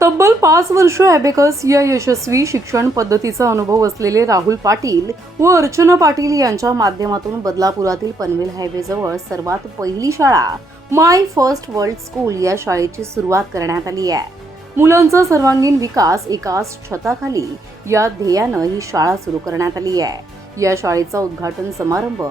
तब्बल पाच वर्ष ॲबेकस या यशस्वी शिक्षण पद्धतीचा अनुभव असलेले राहुल पाटील व अर्चना पाटील यांच्या माध्यमातून बदलापुरातील पनवेल हायवेजवळ सर्वात पहिली शाळा माय फर्स्ट वर्ल्ड स्कूल या शाळेची सुरुवात करण्यात आली आहे. मुलांचा सर्वांगीण विकास एकाच छताखाली या ध्येयानं ही शाळा सुरू करण्यात आली आहे. या शाळेचा उद्घाटन समारंभ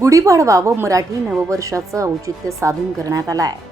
गुढीपाडवा व मराठी नववर्षाचं औचित्य साधून करण्यात आला आहे.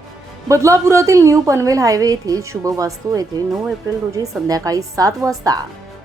बदलापुरातील न्यू पनवेल हायवे येथील शुभवास्तू येथे नऊ एप्रिल रोजी संध्याकाळी सात वाजता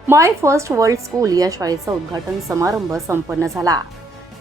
माय फर्स्ट वर्ल्ड स्कूल या शाळेचा उद्घाटन समारंभ संपन्न झाला.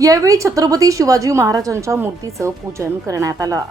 यावेळी छत्रपती शिवाजी महाराजांच्या मूर्तीचं पूजन करण्यात आलं.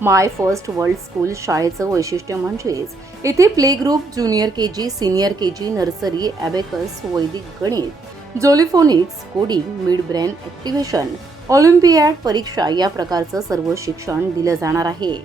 माय फर्स्ट वर्ल्ड स्कूल शाळेचं वैशिष्ट्य म्हणजेच येथे play group junior K G senior K G nursery abacus Vedic गणित jolly phonics coding mid brain activation olympiad परीक्षा या प्रकारचं सर्व शिक्षण दिलं जाणार आहे.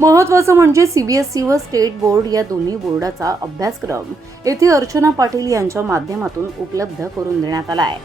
महत्वाचं म्हणजे सीबीएसई व स्टेट बोर्ड या दोन्ही बोर्डाचा अभ्यासक्रम. येथे अर्चना पाटील यांच्या माध्यमातून उपलब्ध करून देण्यात आला आहे.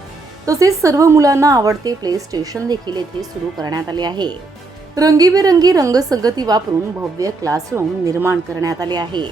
तसेच सर्व मुलांना आवडते प्ले स्टेशन देखील येथे सुरू करण्यात आले आहे. रंगीबेरंगी रंगसंगती वापरून भव्य क्लासरूम निर्माण करण्यात आले आहे.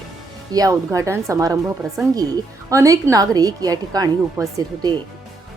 या उद्घाटन समारंभ प्रसंगी अनेक नागरिक या ठिकाणी उपस्थित होते.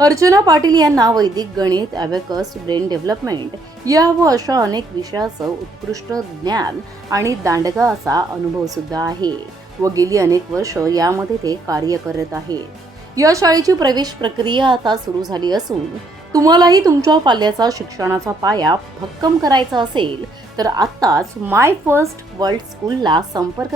अर्चना पाटील यांना वैदिक गणित अॅबेकस ब्रेन डेव्हलपमेंट या व अशा अनेक विषयाचं उत्कृष्ट ज्ञान आणि दांडगा असा अनुभव सुद्धा आहे व गेली अनेक वर्ष यामध्ये ते कार्य करत आहेत. या शाळेची प्रवेश प्रक्रिया आता सुरू झाली असून तुम्हालाही तुमच्या पाल्याचा शिक्षणाचा पाया भक्कम करायचा असेल तर आत्ताच माय फर्स्ट वर्ल्ड स्कूलला संपर्क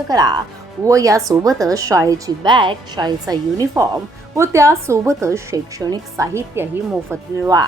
करा व यासोबतच शाळेची बॅग शाळेचा युनिफॉर्म व त्यासोबतच शैक्षणिक साहित्यही मोफत मिळवा.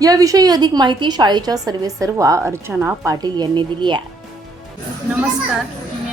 याविषयी अधिक माहिती शाळेच्या सर्वे सर्वा अर्चना पाटील यांनी दिली आहे. नमस्कार.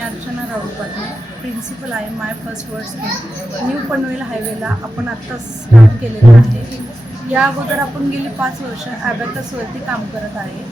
अर्चना राहुल पाटील प्रिन्सिपल आहे my first word school new Panvel हायवेला आपण आत्ता स्टार्ट केलेलं आहे. या अगोदर आपण गेली पाच वर्ष ॲबॅकसवरती काम करत आहे.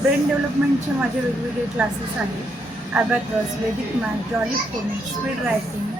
ब्रेन डेव्हलपमेंटचे माझे वेगवेगळे क्लासेस आहेत. Abacus Vedic math jolly phonic speed writing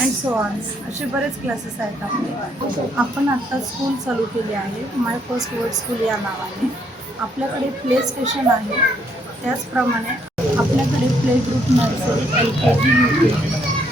and so on असे बरेच क्लासेस आहेत आपले. आपण आत्ता स्कूल चालू केली आहे. माय फर्स्ट वर्ड स्कूल या नावाने. आपल्याकडे प्ले स्टेशन आहे. त्याचप्रमाणे आपल्याकडे play group nursery L K G U K G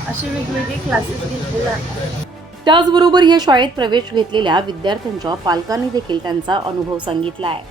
असे वेगवेगळे क्लासेस घेतले जातात त्याचबरोबर या शाळेत प्रवेश घेतलेल्या विद्यार्थ्यांच्या पालकांनी देखील त्यांचा अनुभव सांगितला आहे.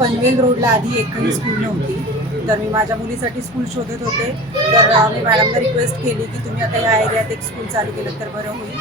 पनवेल रोडला आधी एकही स्कूल नव्हती. तर मी माझ्या मुलीसाठी स्कूल शोधत होते. तर मी मॅडमला रिक्वेस्ट केली की तुम्ही आता या एरियात एक स्कूल चालू केलं तर बरं होईल.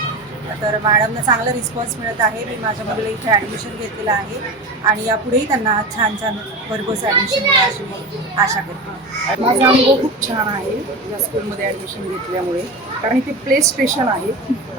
तर मॅडमना चांगला रिस्पॉन्स मिळत आहे. मी माझ्या मुलीला इथे ॲडमिशन घेतलेलं आहे. आणि यापुढेही त्यांना छान छान भरघोस ॲडमिशन मिळेल अशी मी आशा करते. माझा अनुभव खूप छान आहे या स्कूलमध्ये ॲडमिशन घेतल्यामुळे. कारण इथे प्ले स्टेशन आहे.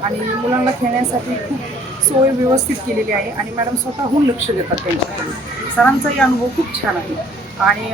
आणि मुलांना खेळण्यासाठी खूप सोय व्यवस्थित केलेली आहे. आणि मॅडम स्वतःहून लक्ष देतात त्यांच्याकडे सरांचाही अनुभव खूप छान आहे. आणि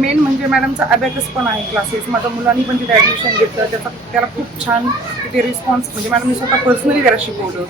मेन म्हणजे मॅडमचा अबॅकस पण आहे क्लासेस माझ्या मुलांनी पण तिथे ॲडमिशन घेतलं. त्याचा त्याला खूप छान तिथे रिस्पॉन्स म्हणजे मॅडम मी स्वतः पर्सनली त्याला शिकवलं.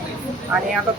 आणि आता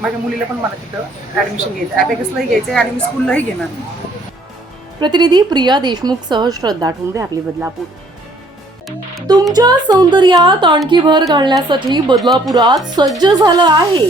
माझ्या मुलीला पण मला तिथं ॲडमिशन घ्यायचं ॲबॅकसलाही घ्यायचं आहे आणि मी स्कूललाही घेणार प्रतिनिधी प्रिया देशमुख सह श्रद्धा ठुंबे आपली बदलापूर. तुमच्या सौंदर्यात आणखी भर घालण्यासाठी बदलापुरात सज्ज झालं आहे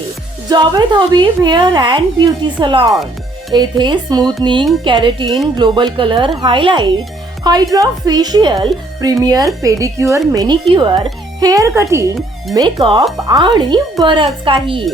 Javed Habib hair and beauty salon. येथे smoothening keratin global colour highlight hydra facial premier pedicure manicure hair cutting makeup आणि बरंच काही.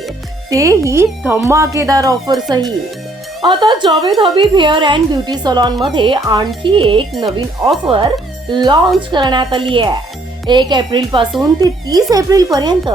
तेही धमाकेदार ऑफर सहित आता Javed Habib hair and beauty सलॉनमध्ये आणखी एक नवीन ऑफर लॉन्च करण्यात आली आहे. एक एप्रिलपासून ते तीस एप्रिल पर्यंत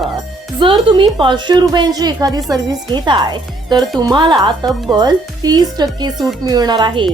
जर तुम्ही पाचशे रुपयांची एखादी सर्व्हिस घेताय तर तुम्हाला तब्बल तीस टक्के सूट मिळणार आहे.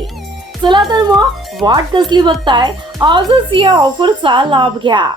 चला तर मग वाट कसली बघताय? आजच या ऑफरचा लाभ घ्या.